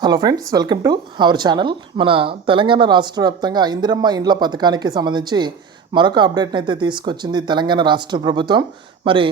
Hello friends welcome to our channel మన తెలంగాణ రాష్ట్ర వ్యాప్తంగా ఇందిరమ్మ ఇండ్ల పథకానికి సంబంధించి మరొక అప్డేట్ని అయితే తీసుకొచ్చింది తెలంగాణ రాష్ట్ర ప్రభుత్వం. మరి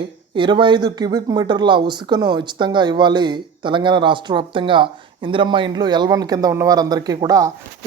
ఇరవై ఐదు క్యూబిక్ మీటర్ల ఉసుకను ఉచితంగా ఇవ్వాలి తెలంగాణ రాష్ట్ర వ్యాప్తంగా ఇందిరమ్మ ఇండ్లు ఎల్ వన్ కింద ఉన్నవారందరికీ కూడా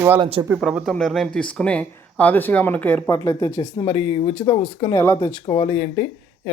ఇవ్వాలని చెప్పి ప్రభుత్వం నిర్ణయం తీసుకుని ఆ దిశగా మనకు ఏర్పాట్లు అయితే చేసింది. మరి ఈ ఉచిత ఉసుకను ఎలా తెచ్చుకోవాలి ఏంటి?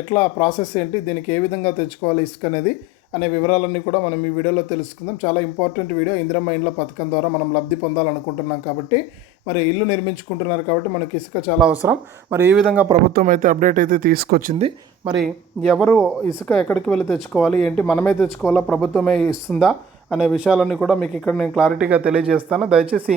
ఎట్లా ప్రాసెస్ ఏంటి? దీనికి ఏ విధంగా తెచ్చుకోవాలి ఇసుక అనేది అనే వివరాలన్నీ కూడా మనం ఈ వీడియోలో తెలుసుకుందాం. చాలా ఇంపార్టెంట్ వీడియో. ఇందిరమ్మ ఇండ్ల పథకం ద్వారా మనం లబ్ధి పొందాలనుకుంటున్నాం కాబట్టి మరి ఇల్లు నిర్మించుకుంటున్నారు కాబట్టి మనకి ఇసుక చాలా అవసరం. మరి ఈ విధంగా ప్రభుత్వం అయితే అప్డేట్ అయితే తీసుకొచ్చింది? మరి ఎవరు ఇసుక ఎక్కడికి వెళ్ళి తెచ్చుకోవాలి? ఏంటి మనమే తెచ్చుకోవాలా? ప్రభుత్వమే ఇస్తుందా? అనే విషయాలన్నీ కూడా మీకు ఇక్కడ నేను క్లారిటీగా తెలియజేస్తాను. దయచేసి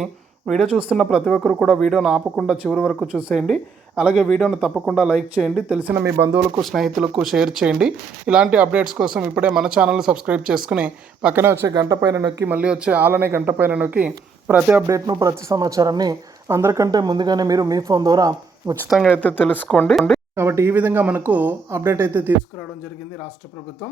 వీడియో చూస్తున్న ప్రతి ఒక్కరు కూడా వీడియోను ఆపకుండా చివరి వరకు చూసేయండి. అలాగే వీడియోను తప్పకుండా లైక్ చేయండి. తెలిసిన మీ బంధువులకు స్నేహితులకు షేర్ చేయండి. ఇలాంటి అప్డేట్స్ కోసం ఇప్పుడే మన ఛానల్ సబ్స్క్రైబ్ చేసుకుని పక్కనే వచ్చే గంట పైన నొక్కి మళ్ళీ వచ్చే ఆలనే గంట పైన నొక్కి ప్రతి అప్డేట్ను ప్రతి సమాచారాన్ని అందరికంటే ముందుగానే మీరు మీ ఫోన్ ద్వారా ఉచితంగా అయితే తెలుసుకోండి. కాబట్టి ఈ విధంగా మనకు అప్డేట్ అయితే తీసుకురావడం జరిగింది రాష్ట్ర ప్రభుత్వం.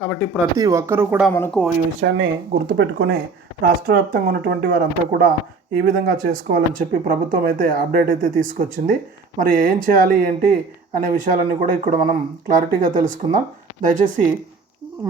కాబట్టి ప్రతి ఒక్కరూ కూడా మనకు ఈ విషయాన్ని గుర్తుపెట్టుకొని రాష్ట్ర వ్యాప్తంగా ఉన్నటువంటి వారంతా కూడా ఈ విధంగా చేసుకోవాలని చెప్పి ప్రభుత్వం అయితే అప్డేట్ అయితే తీసుకొచ్చింది. మరి ఏం చేయాలి ఏంటి అనే విషయాలన్నీ కూడా ఇక్కడ మనం క్లారిటీగా తెలుసుకుందాం. దయచేసి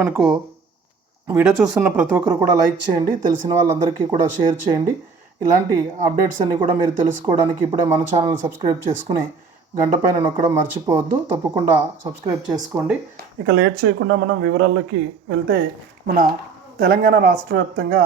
మనకు వీడియో చూస్తున్న ప్రతి ఒక్కరు కూడా లైక్ చేయండి తెలిసిన వాళ్ళందరికీ కూడా షేర్ చేయండి. ఇలాంటి అప్డేట్స్ అన్నీ కూడా మీరు తెలుసుకోవడానికి ఇప్పుడే మన ఛానల్ని సబ్స్క్రైబ్ చేసుకుని గంట పైన నొక్కడం మర్చిపోవద్దు. తప్పకుండా సబ్స్క్రైబ్ చేసుకోండి. ఇక లేట్ చేయకుండా మనం వివరాల్లోకి వెళ్తే మన తెలంగాణ రాష్ట్ర వ్యాప్తంగా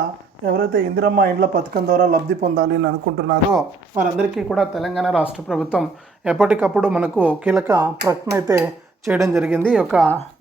ఎవరైతే ఇందిరమ్మ ఇండ్ల పథకం ద్వారా లబ్ధి పొందాలి అని అనుకుంటున్నారో వారందరికీ కూడా తెలంగాణ రాష్ట్ర ప్రభుత్వం ఎప్పటికప్పుడు మనకు కీలక ప్రకటన అయితే చేయడం జరిగింది. ఈ యొక్క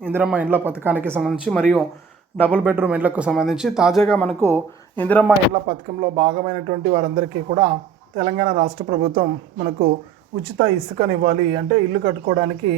ఇందిరమ్మ ఇండ్ల పథకానికి సంబంధించి మరియు డబుల్ బెడ్రూమ్ ఇండ్లకు సంబంధించి తాజాగా మనకు ఇందిరమ్మ ఇండ్ల పథకంలో భాగమైనటువంటి వారందరికీ కూడా తెలంగాణ రాష్ట్ర ప్రభుత్వం మనకు ఉచిత ఇసుకనివ్వాలి అంటే ఇల్లు కట్టుకోవడానికి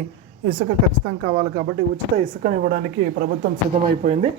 ఇసుక ఖచ్చితంగా కావాలి కాబట్టి ఉచిత ఇసుకని ఇవ్వడానికి ప్రభుత్వం సిద్ధమైపోయింది.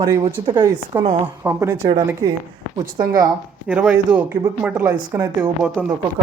మరి ఉచితగా ఇసుకను పంపిణీ చేయడానికి ఉచితంగా ఇరవై ఐదు క్యూబిక్ మీటర్ల ఇసుకనైతే ఇవ్వబోతుంది. ఒక్కొక్క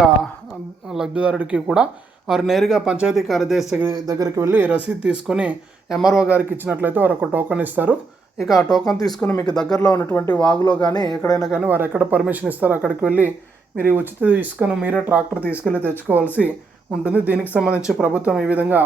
లబ్ధిదారుడికి కూడా వారు నేరుగా పంచాయతీ కార్యదర్శి దగ్గరికి వెళ్ళి రసీదు తీసుకొని ఎంఆర్ఓ గారికి ఇచ్చినట్లయితే వారు ఒక టోకెన్ ఇస్తారు. ఇక ఆ టోకెన్ తీసుకుని మీకు దగ్గరలో ఉన్నటువంటి వాగులో కానీ ఎక్కడైనా కానీ వారు ఎక్కడ పర్మిషన్ ఇస్తారో అక్కడికి వెళ్ళి మీరు ఉచిత ఇసుకను మీరే ట్రాక్టర్ తీసుకెళ్ళి తెచ్చుకోవాల్సి ఉంటుంది. దీనికి సంబంధించి ప్రభుత్వం ఈ విధంగా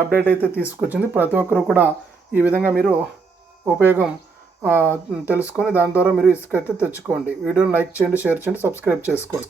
అప్డేట్ అయితే తీసుకొచ్చింది. ప్రతి ఒక్కరు కూడా ఈ విధంగా మీరు ఉపయోగం తెలుసుకొని దాని ద్వారా మీరు ఇసుక అయితే తెచ్చుకోండి. వీడియోని లైక్ చేయండి షేర్ చేయండి సబ్స్క్రైబ్ చేసుకోండి.